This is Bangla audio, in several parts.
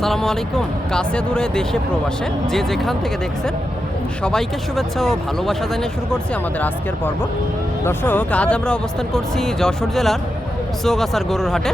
আসসালামু আলাইকুম। কাছে দূরে দেশে প্রবাসে যে যেখান থেকে দেখছেন, সবাইকে শুভেচ্ছা ও ভালোবাসা জানিয়ে শুরু করছি আমাদের আজকের পর্ব। দর্শক, আজ আমরা অবস্থান করছি যশোর জেলার চৌগাছার গরুর হাটে।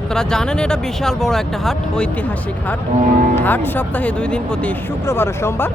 আপনারা জানেন এটা বিশাল বড় একটা হাট, ঐতিহাসিক হাট। হাট সপ্তাহে দুই দিন প্রতি শুক্রবার ও সোমবার।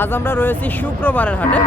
আজ আমরা রয়েছি শুক্রবারের হাটে।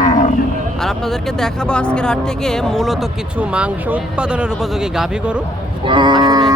আর আপনাদেরকে দেখাবো আজকের হাট থেকে মূলত কিছু মাংস উৎপাদনের উপযোগী গাভী গরু। আসলে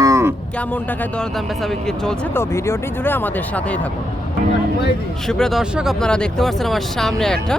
কেমন টাকায় দরদাম বেচা বিক্রি চলছে তো ভিডিওটি জুড়ে আমাদের সাথেই থাকুন। সুপ্রিয় দর্শক আপনারা দেখতে পাচ্ছেন আমার সামনে একটা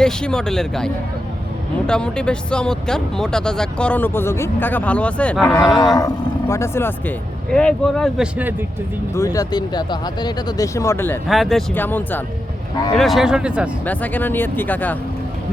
দেশি মডেলের গাই। মোটামুটি বেশ চমৎকার মোটা তাজা করণ উপযোগী। কাকা ভালো আছেন। কয়টা ছিল আজকে? এই গরু আজ বেশি নাই দেখতে দিন দুইটা তিনটা। তো হাতের এটা তো দেশি মডেলের। হ্যাঁ দেশি। কেমন চান এটা ছেষট্টি চাষ বেচা কেনা নিয়ত কি কাকা?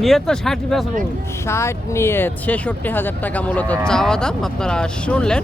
নিয়ে তো ষাট বেচবো। ষাট নিয়ে ছেষট্টি হাজার টাকা মূলত চাওয়া দাম। আপনারা শুনলেন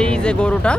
এই যে গরুটা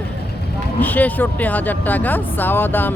ছেষট্টি হাজার টাকা চাওয়া দাম।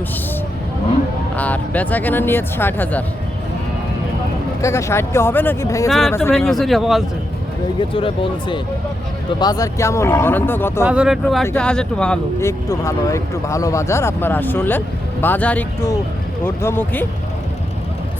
আর বেচা কেনা নিয়ে ষাট হাজার। কাকা ষাট কি হবে নাকি ভেঙে চুরে ভেঙে চুরি বলছে। ভেঙে চুরে বলছে। তো বাজার কেমন বলেন তো গত বাজার একটু একটু আজ একটু ভালো। একটু ভালো একটু ভালো বাজার। আপনারা শুনলেন বাজার একটু ঊর্ধ্বমুখী।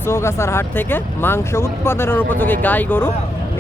চৌগাছার হাট থেকে মাংস উৎপাদনের উপযোগী গাই গরু।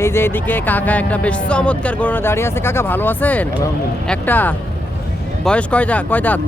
এই যে এইদিকে কাকা একটা বেশ চমৎকার গরু দাঁড়িয়ে আছে। কাকা ভালো আছেন? একটা বয়স কয় দা কয় দাঁত?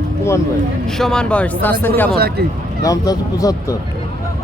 সমান বয়স চাচ্ছেন কেমন? দাম চাচ্ছে পঁচাত্তর।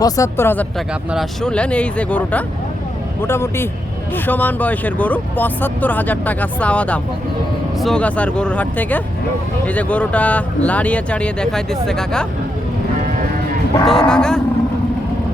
পঁচাত্তর হাজার টাকা আপনারা শুনলেন এই যে গরুটা মোটামুটি সমান বয়সের গরু পঁচাত্তর হাজার টাকা চাওয়া দাম। চৌগাছার গরুর হাট থেকে। এই যে গরুটা লাড়িয়ে চাড়িয়ে দেখাই দিচ্ছে কাকা। তো কাকা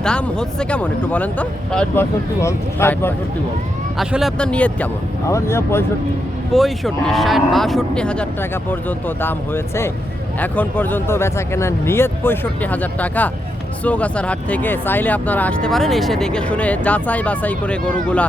দাম হচ্ছে কেমন একটু বলেন তো? ষাট বাষট্টি বল ষাট বাষট্টি। বল। আসলে আপনার নিয়ত কেমন? আমার নিয়ে পঁয়ষট্টি। পঁয়ষট্টি ষাট বাষট্টি হাজার টাকা পর্যন্ত দাম হয়েছে। এখন পর্যন্ত বেচা কেনার নিয়ত পঁয়ষট্টি হাজার টাকা। চৌগাছার হাট থেকে চাইলে আপনারা আসতে পারেন এসে দেখে শুনে যাচাই বাছাই করে গরুগুলা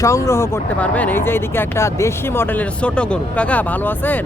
সংগ্রহ করতে পারবেন। এই যে এইদিকে একটা দেশি মডেলের ছোট গরু। কাকা ভালো আছেন?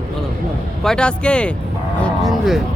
কয়টা আজকে?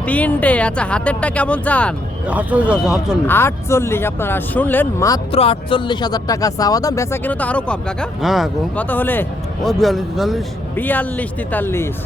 তিনটে। আচ্ছা হাতেরটা কেমন চান? আটচল্লিশ আপনারা শুনলেন মাত্র আটচল্লিশ হাজার টাকা চাওয়া দাম। বেচা কেনা তো আরও কম কাকা। হ্যাঁ কত হলে? ওই বিয়াল্লিশ তেতাল্লিশ। বিয়াল্লিশ তেতাল্লিশ।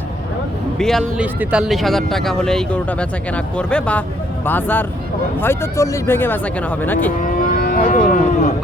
বিয়াল্লিশ তেতাল্লিশ হাজার টাকা হলে এই গরুটা বেচা কেনা করবে বা বাজার হয়তো চল্লিশ ভেঙে বেচা কেনা হবে নাকি?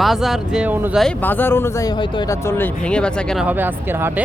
বাজার যে অনুযায়ী বাজার অনুযায়ী হয়তো এটা চল্লিশ ভেঙে বেচা কেনা হবে আজকের হাটে।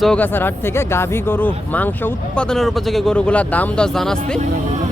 চৌগাছার হাট থেকে গাভী গরু মাংস উৎপাদনের উপযোগী গরুগুলার দাম দশ জানাচ্ছি।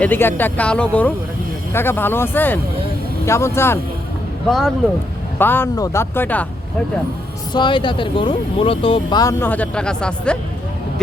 এদিকে একটা কালো গরু কাকা ভালো আছেন? কেমন চান? বান্ন। বাহান্ন দাঁত কয়টা? ছয় দাঁতের গরু মূলত বাহান্ন হাজার টাকা চাচ্ছে।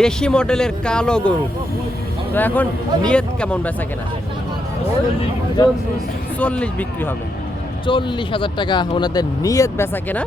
দেশি মডেলের কালো গরু। তো এখন নিয়ত কেমন বেচা কেনা? চল্লিশ বিক্রি হবে। চল্লিশ হাজার টাকা ওনাদের নিয়ত বেচা কেনা।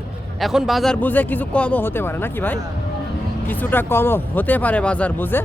এখন বাজার বুঝে কিছু কমও হতে পারে নাকি ভাই? কিছুটা কমও হতে পারে বাজার বুঝে।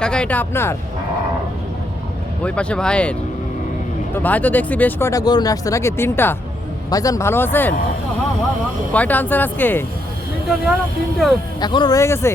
কাকা এটা আপনার? ওই পাশে ভাইয়ের। তো ভাই তো দেখছি বেশ কয়টা গরু নিয়ে আসছে নাকি? তিনটা। ভাইজান ভালো আছেন? কয়টা আনছেন আজকে? এখনও রয়ে গেছে?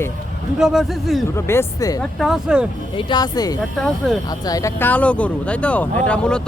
দুটো বেচেছি? দুটো বেচছে একটা আছে এইটা আছে? একটা আছে আচ্ছা এটা কালো গরু তাই তো? এটা মূলত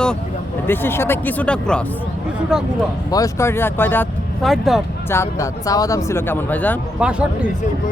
দেশের সাথে কিছুটা ক্রস। কিছুটা গুঁড়ো বয়স কয় কয় দাঁত? ষাট দাম চার দাঁত। চাওয়া দাম ছিল কেমন ভাইজান? বাষট্টি।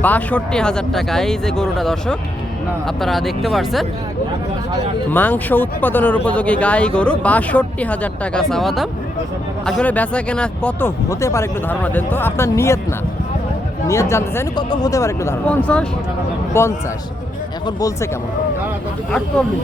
বাষট্টি হাজার টাকা। এই যে গরুটা দর্শক আপনারা দেখতে পারছেন। মাংস উৎপাদনের উপযোগী গাই গরু বাষট্টি হাজার টাকা চাওয়া দাম। আসলে বেচা কেনা কত হতে পারে একটু ধারণা দেন তো? আপনার নিয়ত না। নিয়ত জানতে চাইনি কত হতে পারে একটু ধারণা? পঞ্চাশ। পঞ্চাশ। এখন বলছে কেমন? সাতচল্লিশ।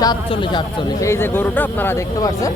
সাতচল্লিশ আটচল্লিশ। এই যে গরুটা আপনারা দেখতে পাচ্ছেন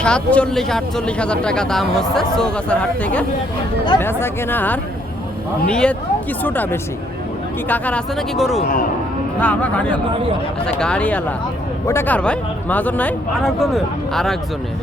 সাতচল্লিশ আটচল্লিশ হাজার টাকা দাম হচ্ছে চৌগাছার হাট থেকে। বেচা কেনার নিয়ত কিছুটা বেশি। কি কাকার আছে নাকি গরু? না আমরা গাড়ি আচ্ছা গাড়িওয়ালা ওটা কার ভাই? মাজন নাই? আর একজনের আর একজনের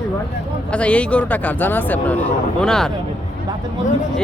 আচ্ছা এই গরুটা কার? জানা আছে আপনার? ওনার?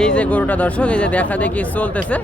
এই যে গরুটা দর্শক এই যে দেখা দেখি চলতেছে।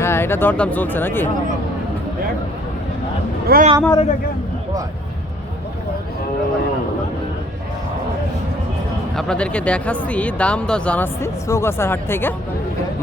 হ্যাঁ এটা দরদাম চলছে নাকি? ভাই আমার আপনাদেরকে দেখাচ্ছি দাম দর জানাচ্ছি চৌগাছার হাট থেকে।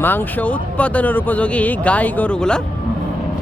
মাংস উৎপাদনের উপযোগী গাই গরুগুলা।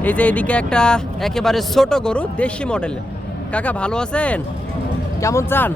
এই যে এইদিকে একটা একেবারে ছোট গরু দেশি মডেলের কাকা ভালো আছেন? কেমন চান?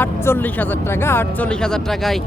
আটচল্লিশ হাজার টাকা আটচল্লিশ হাজার টাকায়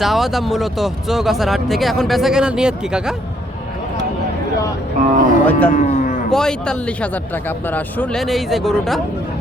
চাওয়া দাম মূলত চৌগাছার হাট থেকে। এখন বেচা কেনার নিয়ত কি কাকা? পঁয়তাল্লিশ হাজার টাকা। আপনারা শুনলেন এই যে গরুটা।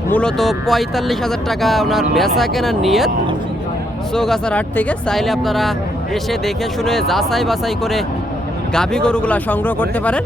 মূলত পঁয়তাল্লিশ হাজার টাকা ওনার বেচা কেনার নিয়ত চৌগাছার হাট থেকে। চাইলে আপনারা এসে দেখে শুনে যাচাই বাছাই করে গাভী গরুগুলা সংগ্রহ করতে পারেন।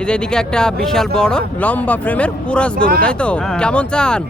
এই যে এদিকে একটা বিশাল বড় লম্বা ফ্রেমের পুরাস গরু তাই তো? কেমন চান?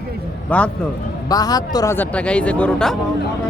বাহাত্তর। বাহাত্তর হাজার টাকা এই যে গরুটা।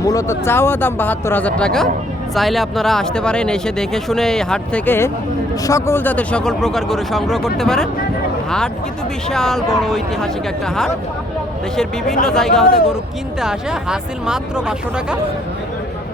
মূলত চাওয়া দাম বাহাত্তর হাজার টাকা। চাইলে আপনারা আসতে পারেন এসে দেখে শুনে এই হাট থেকে সকল জাতের সকল প্রকার গরু সংগ্রহ করতে পারেন। হাট কিন্তু বিশাল বড় ঐতিহাসিক একটা হাট। দেশের বিভিন্ন জায়গা হতে গরু কিনতে আসে হাসিল মাত্র পাঁচশো টাকা।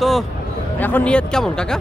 তো এখন নিয়ত কেমন কাকা?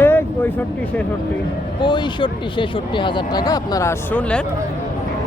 এই পঁয়ষট্টি ছেষট্টি। পঁয়ষট্টি ছেষট্টি হাজার টাকা আপনারা শুনলেন।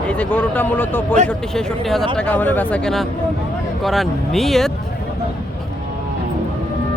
এই যে গরুটা মূলত পঁয়ষট্টি ছেষট্টি হাজার টাকা হলে বেচা কেনা করার নিয়ত।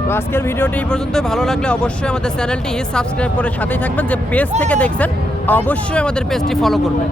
তো আজকের ভিডিওটি এই পর্যন্ত ভালো লাগলে অবশ্যই আমাদের চ্যানেলটি সাবস্ক্রাইব করে সাথেই থাকবেন। যে পেজ থেকে দেখছেন অবশ্যই আমাদের পেজটি ফলো করবেন।